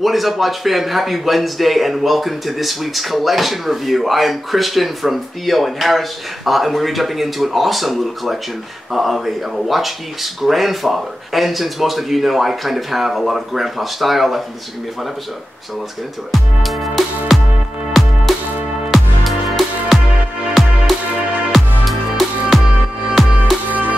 What is up, Watch fam? Happy Wednesday and welcome to this week's collection review. I am Christian from Theo and Harris, uh, and we're going to be jumping into an awesome little collection uh, of, a, of a Watch Geek's grandfather. And since most of you know I kind of have a lot of grandpa style, I think this is going to be a fun episode. So let's get into it.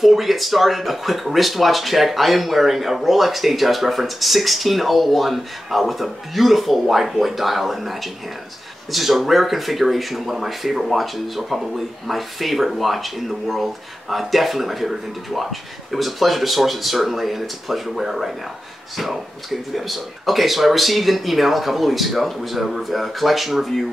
Before we get started, a quick wristwatch check. I am wearing a Rolex Datejust reference 1601 uh, with a beautiful wide boy dial and matching hands. This is a rare configuration of one of my favorite watches, or probably my favorite watch in the world. Uh, definitely my favorite vintage watch. It was a pleasure to source it, certainly, and it's a pleasure to wear it right now. So get into the episode. Okay, so I received an email a couple of weeks ago. It was a, a collection review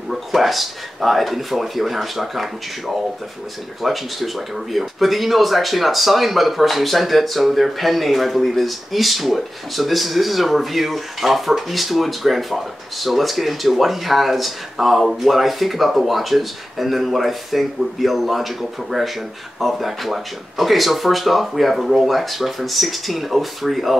request uh, at info at theoandharris.com, which you should all definitely send your collections to so I can review. But the email is actually not signed by the person who sent it, so their pen name, I believe, is Eastwood. So this is this is a review uh, for Eastwood's grandfather. So let's get into what he has, uh, what I think about the watches, and then what I think would be a logical progression of that collection. Okay, so first off, we have a Rolex reference 16030,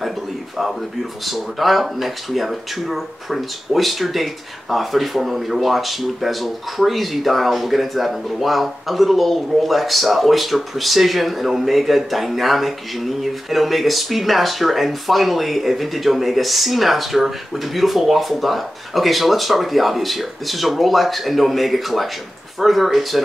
I believe uh, with a beautiful silver dial. Next we have a Tudor Prince Oyster date, uh, 34 millimeter watch, smooth bezel, crazy dial. We'll get into that in a little while. A little old Rolex uh, Oyster Precision, an Omega Dynamic Geneve, an Omega Speedmaster, and finally a vintage Omega Seamaster with a beautiful waffle dial. Okay, so let's start with the obvious here. This is a Rolex and Omega collection. Further, it's an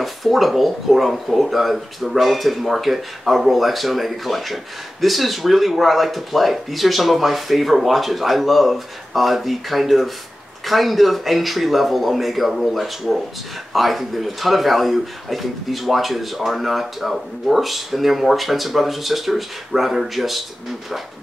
affordable, quote unquote, uh, to the relative market, uh, Rolex and Omega collection. This is really where I like to play. These are some of my favorite watches. I love uh, the kind of kind of entry-level Omega Rolex worlds. I think there's a ton of value. I think that these watches are not uh, worse than their more expensive brothers and sisters, rather just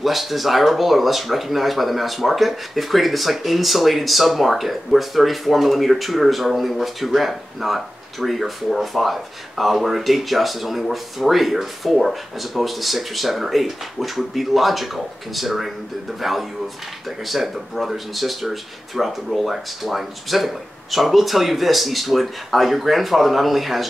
less desirable or less recognized by the mass market. They've created this like insulated sub-market where 34 millimeter Tudors are only worth two grand, not three or four or five, uh, where a Datejust is only worth three or four as opposed to six or seven or eight, which would be logical considering the, the value of, like I said, the brothers and sisters throughout the Rolex line specifically. So I will tell you this, Eastwood, uh, your grandfather not only has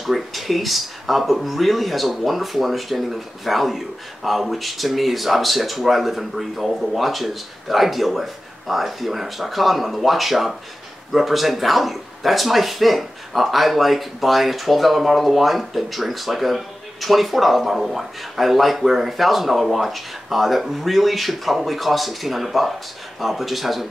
great taste, uh, but really has a wonderful understanding of value, uh, which to me is obviously that's where I live and breathe. All the watches that I deal with uh, at theoandharris.com and on the watch shop represent value. That's my thing. Uh, I like buying a $12 bottle of wine that drinks like a $24 bottle of wine. I like wearing a $1,000 watch uh, that really should probably cost 1600 bucks, uh, but just hasn't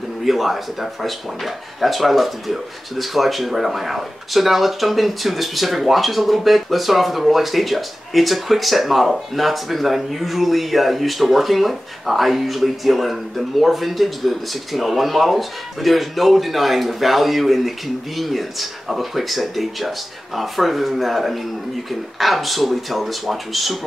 been realized at that price point yet. That's what I love to do. So this collection is right up my alley. So now let's jump into the specific watches a little bit. Let's start off with the Rolex Datejust. It's a quick set model, not something that I'm usually uh, used to working with. Uh, I usually deal in the more vintage, the, the 1601 models, but there's no denying the value and the convenience of a quick set Datejust. Uh, further than that, I mean, you can absolutely tell this watch was super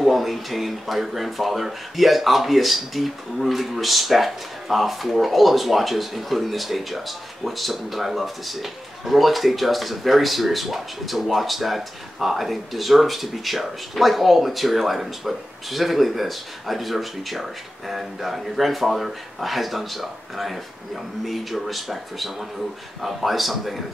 well maintained by your grandfather. He has obvious deep-rooted respect uh, for all of his watches, including this Datejust, which is something that I love to see. A Rolex Datejust is a very serious watch. It's a watch that uh, I think deserves to be cherished. Like all material items, but specifically this, uh, deserves to be cherished. And, uh, your grandfather uh, has done so. And I have you know, major respect for someone who uh, buys something and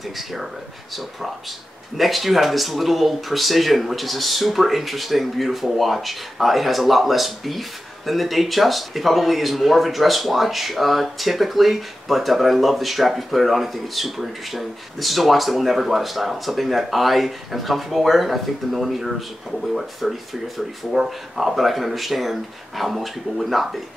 takes care of it. So props. Next you have this little old Precision, which is a super interesting, beautiful watch. Uh, it has a lot less beef than the Datejust. It probably is more of a dress watch, uh, typically, but, uh, but I love the strap you've put it on. I think it's super interesting. This is a watch that will never go out of style. Something that I am comfortable wearing. I think the millimeters are probably, what, 33 or 34, uh, but I can understand how most people would not be.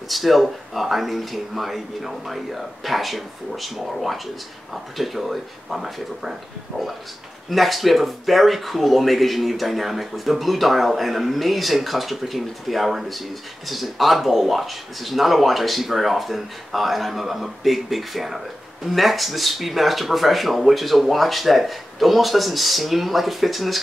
But still, uh, I maintain my, you know, my uh, passion for smaller watches, particularly by my favorite brand, Rolex. Next, we have a very cool Omega Geneve Dynamic with the blue dial and amazing custom pertaining to the hour indices. This is an oddball watch. This is not a watch I see very often, uh, and I'm a, I'm a big, big fan of it. Next, the Speedmaster Professional, which is a watch that almost doesn't seem like it fits in this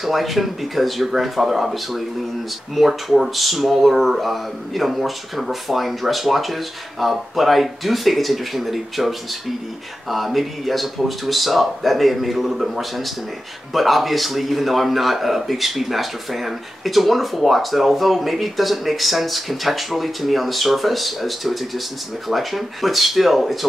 collection because your grandfather obviously leans more towards smaller, um, you know, more kind of refined dress watches. Uh, but I do think it's interesting that he chose the Speedy, uh, maybe as opposed to a sub. That may have made a little bit more sense to me. But obviously, even though I'm not a big Speedmaster fan, it's a wonderful watch that although maybe it doesn't make sense contextually to me on the surface as to its existence in the collection, but still, it's a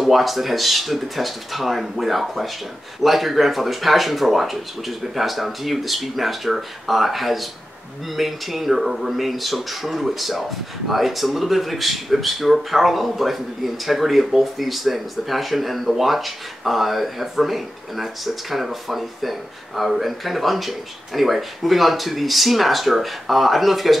watch that has stood the test of time without question. Like your grandfather's passion for watches, which has been passed down to you, the Speedmaster uh, has maintained or, or remained so true to itself. Uh, it's a little bit of an obscure parallel, but I think that the integrity of both these things, the passion and the watch, uh, have remained, and that's that's kind of a funny thing, uh, and kind of unchanged. Anyway, moving on to the Seamaster. Uh, I don't know if you guys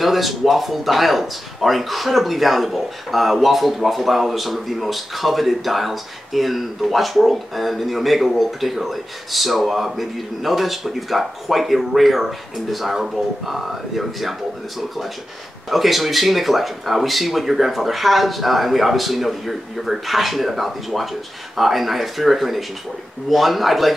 know this, waffle dials are incredibly valuable. Uh, waffle waffle dials are some of the most coveted dials in the watch world and in the Omega world particularly. So uh, maybe you didn't know this, but you've got quite a rare and desirable Uh, you know, example in this little collection. Okay, so we've seen the collection. Uh, we see what your grandfather has, uh, and we obviously know that you're, you're very passionate about these watches. Uh, and I have three recommendations for you. One, I'd like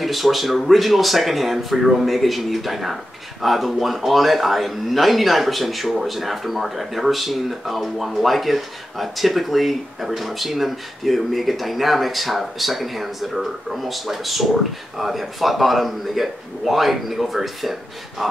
you to source an original secondhand for your Omega Geneve Dynamic. Uh, the one on it, I am 99% sure is an aftermarket. I've never seen uh, one like it. Uh, typically, every time I've seen them, the Omega Dynamics have secondhands that are almost like a sword. they have a flat bottom, and they get wide, and they go very thin,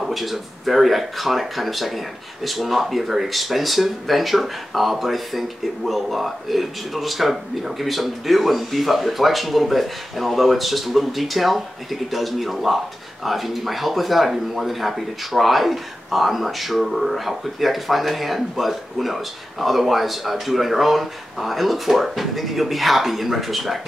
which is a very iconic kind of secondhand. This will not be a very expensive venture, uh, but I think it will, uh, it, will just kind of, you know, give you something to do and beef up your collection a little bit. And although it's just a little detail, I think it does mean a lot. Uh, if you need my help with that, I'd be more than happy to try. Uh, I'm not sure how quickly I could find that hand, but who knows. Uh, otherwise, uh, do it on your own and look for it. I think that you'll be happy in retrospect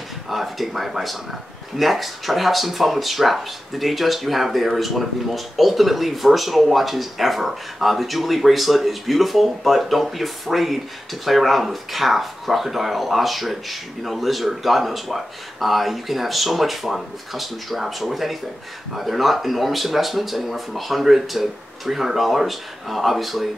if you take my advice on that. Next, try to have some fun with straps. The Datejust you have there is one of the most ultimately versatile watches ever. Uh, the Jubilee bracelet is beautiful, but don't be afraid to play around with calf, crocodile, ostrich, you know, lizard, God knows what. Uh, you can have so much fun with custom straps or with anything. Uh, they're not enormous investments, anywhere from 100 to $300. Uh, obviously,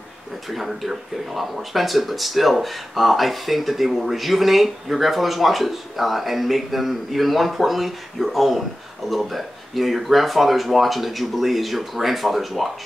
at 300 they're getting a lot more expensive, but still, uh, I think that they will rejuvenate your grandfather's watches uh, and make them, even more importantly, your own a little bit. You know, your grandfather's watch on the Jubilee is your grandfather's watch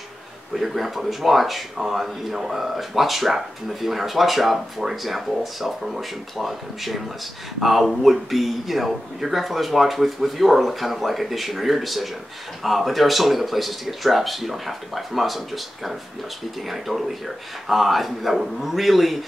but your grandfather's watch on, you know, a watch strap from the Theo Harris watch shop, for example, self-promotion plug, I'm shameless, uh, would be, you know, your grandfather's watch with, with your kind of like addition or your decision. Uh, but there are so many other places to get straps you don't have to buy from us. I'm just kind of, you know, speaking anecdotally here. Uh, I think that would really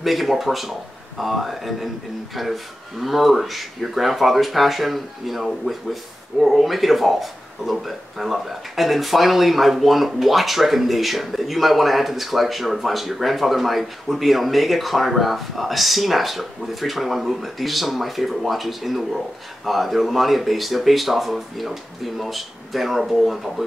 make it more personal. Uh, and, and, and kind of merge your grandfather's passion, you know, with, with or, or make it evolve a little bit. I love that. And then finally, my one watch recommendation that you might want to add to this collection or advise your grandfather might would be an Omega chronograph, uh, a Seamaster with a 321 movement. These are some of my favorite watches in the world. Uh, they're Lemania based. They're based off of, you know, the most venerable and probably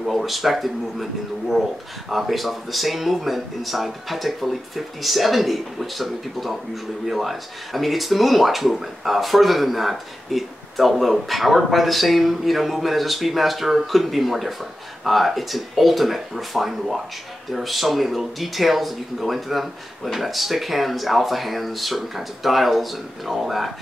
well-respected movement in the world, uh, based off of the same movement inside the Patek Philippe 5070, which something people don't usually realize. I mean, it's the Moonwatch movement. Uh, further than that, it although powered by the same you know movement as a Speedmaster, couldn't be more different. Uh, it's an ultimate refined watch. There are so many little details that you can go into them, whether that's stick hands, alpha hands, certain kinds of dials, and, and all that.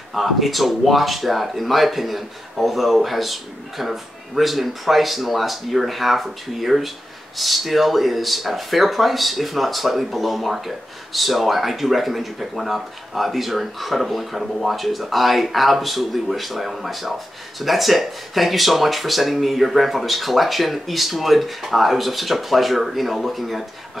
Uh, it's a watch that, in my opinion, although has kind of risen in price in the last year and a half or two years, still is at a fair price, if not slightly below market. So I, I do recommend you pick one up. Uh, these are incredible, incredible watches that I absolutely wish that I owned myself. So that's it. Thank you so much for sending me your grandfather's collection, Eastwood. Uh, it was such a pleasure, you know, looking at a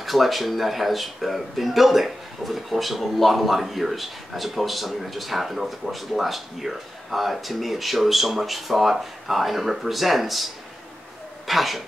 collection that has uh, been building over the course of a lot, a lot of years, as opposed to something that just happened over the course of the last year. Uh, to me, it shows so much thought uh, and it represents passion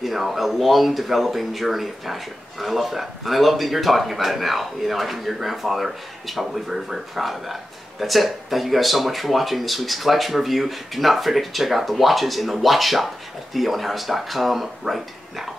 you know, a long developing journey of passion. And I love that. And I love that you're talking about it now. You know, I think your grandfather is probably very, very proud of that. That's it. Thank you guys so much for watching this week's collection review. Do not forget to check out the watches in the watch shop at theoandharris.com right now.